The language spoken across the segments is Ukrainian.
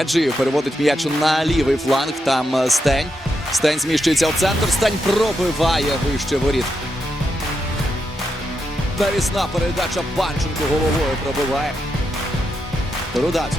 Гаджиєв переводить м'яч на лівий фланг. Там е, Стень. Стень зміщується в центр. Стень пробиває вище воріт. Навісна передача Панченко головою пробиває. Рудац.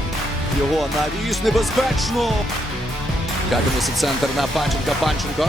Його навіс небезпечно. Катимось у центр на Панченка. Панченко.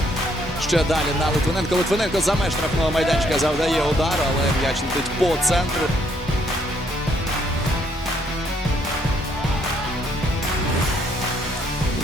Ще далі на Литвиненко. Литвиненко за меж штрафного майданчика завдає удар, але м'яч летить по центру.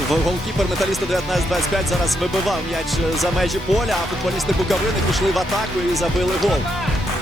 Голкіпер металіста 19-25 зараз вибивав м'яч за межі поля, а футболісти Буковини пішли в атаку і забили гол.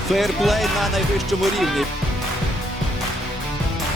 Фейрплей на найвищому рівні.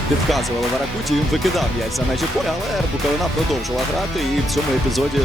Підказували Варакуті, він викидав м'яч за межі поля, але Буковина продовжила грати і в цьому епізоді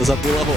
забила гол.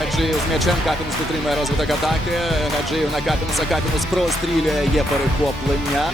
Гаджиєв з м'ячем, Капінус підтримує розвиток атаки. Гаджиєв на Капінуса, Капінус прострілює, є перехоплення.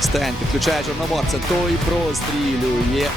Стен підключає Чорноморця, той прострілює.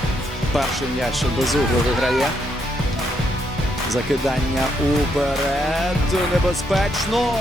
Перший м'яч безугло виграє. Закидання уперед. Небезпечно.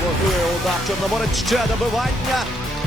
Блокує удар Чорноморець. Ще добивання.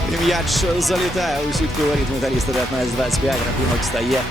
І м'яч залітає у сітку воріт металіста 19-25. Рахунок стає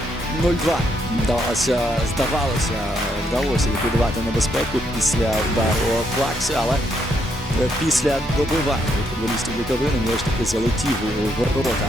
0-2. Вдалося, здавалося, вдалося ліквідувати небезпеку після удару Плаксі, але після добивання від футболістів Буковини м'яч таки залетів у ворота.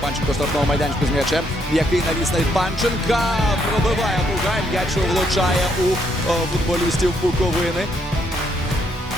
Панченко штрафного майданчику з м'ячем. Який навіс на Панченка. Пробиває Бугай. М'яч влучає у футболістів Буковини.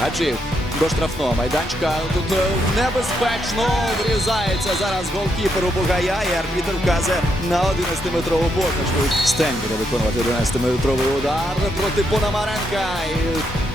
Гаджиєв до штрафного майданчика. Тут е, небезпечно врізається зараз голкіпер у Бугая. І арбітр вказує на 11-метрову позначку. Буде виконувати 11-метровий удар проти Пономаренка. І...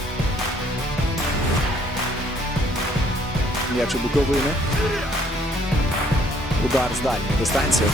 М'яч у Буковини. Удар з дальньої дистанції.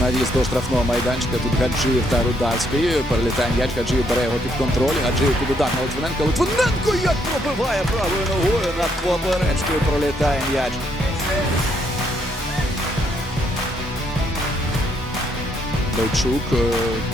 Навіс до штрафного майданчика. Тут Гаджиєв та Рудальський. Перелітає м'яч. Гаджиєв бере його під контроль. Гаджиєв під удар на Литвиненка. Литвиненко як пробиває правою ногою. Над поперечкою пролітає м'яч. Бойчук е,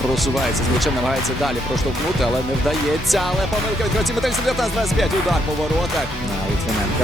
просувається з м'ячем, намагається далі проштовхнути, але не вдається. Але помилка від гравців металіста 19-25. Удар по воротах. На.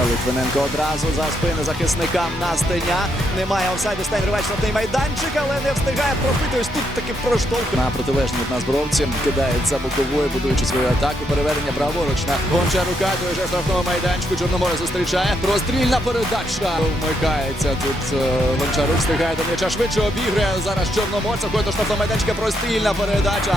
Литвиненко одразу за спини захисникам на стеня. Немає офсайду. Ривач штрафний майданчик, але не встигає пробити. Ось тут таки проштовх. На протилежній від нас бровці кидається боковою, будуючи свою атаку. Переведення праворуч на Гончарука. Той же штрафного майданчику. Чорноморе зустрічає. Прострільна передача. Вмикається тут е, Гончарук. Встигає до м'яча швидше обігрує. Зараз Чорноморця. До штрафного майданчика. Прострільна передача.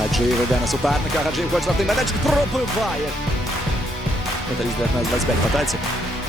Гаджиєв веде на суперника. Гаджиєв хоче штрафний майданчик. Пробиває. Металіст 19-25 в атаці.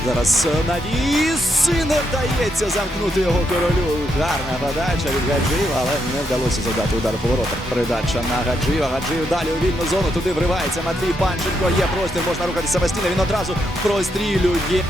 Зараз е, навіс і не вдається замкнути його королю. Гарна подача від Гаджиєва, але не вдалося задати удар по воротах. Передача на Гаджиєва. Гаджиєв далі у вільну зону. Туди вривається Матвій Панченко. Є простір, можна рухатися самостійно. Він одразу прострілює.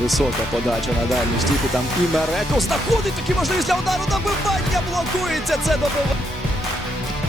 Висока подача на дальню стійку. Там і Мереков знаходить такі можливість для удару. Добивання блокується. Це добивання.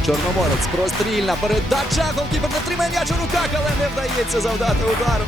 Чорноморець прострільна передача. Голкіпер не тримає м'яч у руках, але не вдається завдати удару.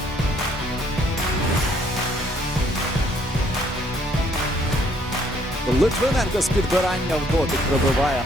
Литвиненко з підбирання в дотик пробиває.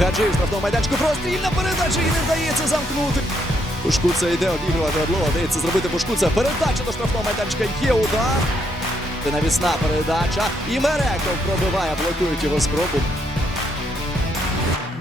Гаджиєв штрафного майданчику прострільна передача і не вдається замкнути. Пушкуца йде обігрувати Орлова. Вдається зробити Пушкуца. Передача до штрафного майданчика. Є удар. Навісна передача. І Мереков пробиває, блокують його спробу.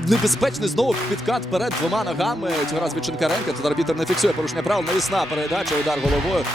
Небезпечний знову підкат вперед двома ногами. Цього разу від Чинкаренка. Тут арбітр не фіксує порушення правил. Навісна передача, удар головою.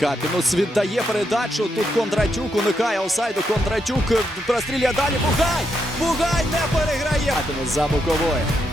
Капінус віддає передачу. Тут Кондратюк уникає осайду. Кондратюк прострілює далі. Бугай! Бугай не переграє. Капінус за боковою.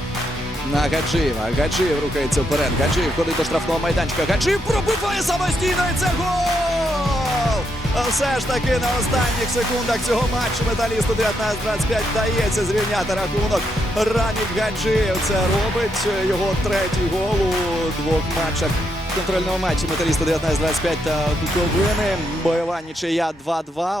На Гаджиєва. Гаджиєв рухається вперед. Гаджиєв ходить до штрафного майданчика. Гаджиєв пробиває самостійно і це гол! Все ж таки на останніх секундах цього матчу металісту 19-25 вдається зрівняти рахунок. Рамік Гаджиєв це робить його третій гол у двох матчах. В контрольному матчі металіста 19-25 та Буковини. Бойова нічия 2-2.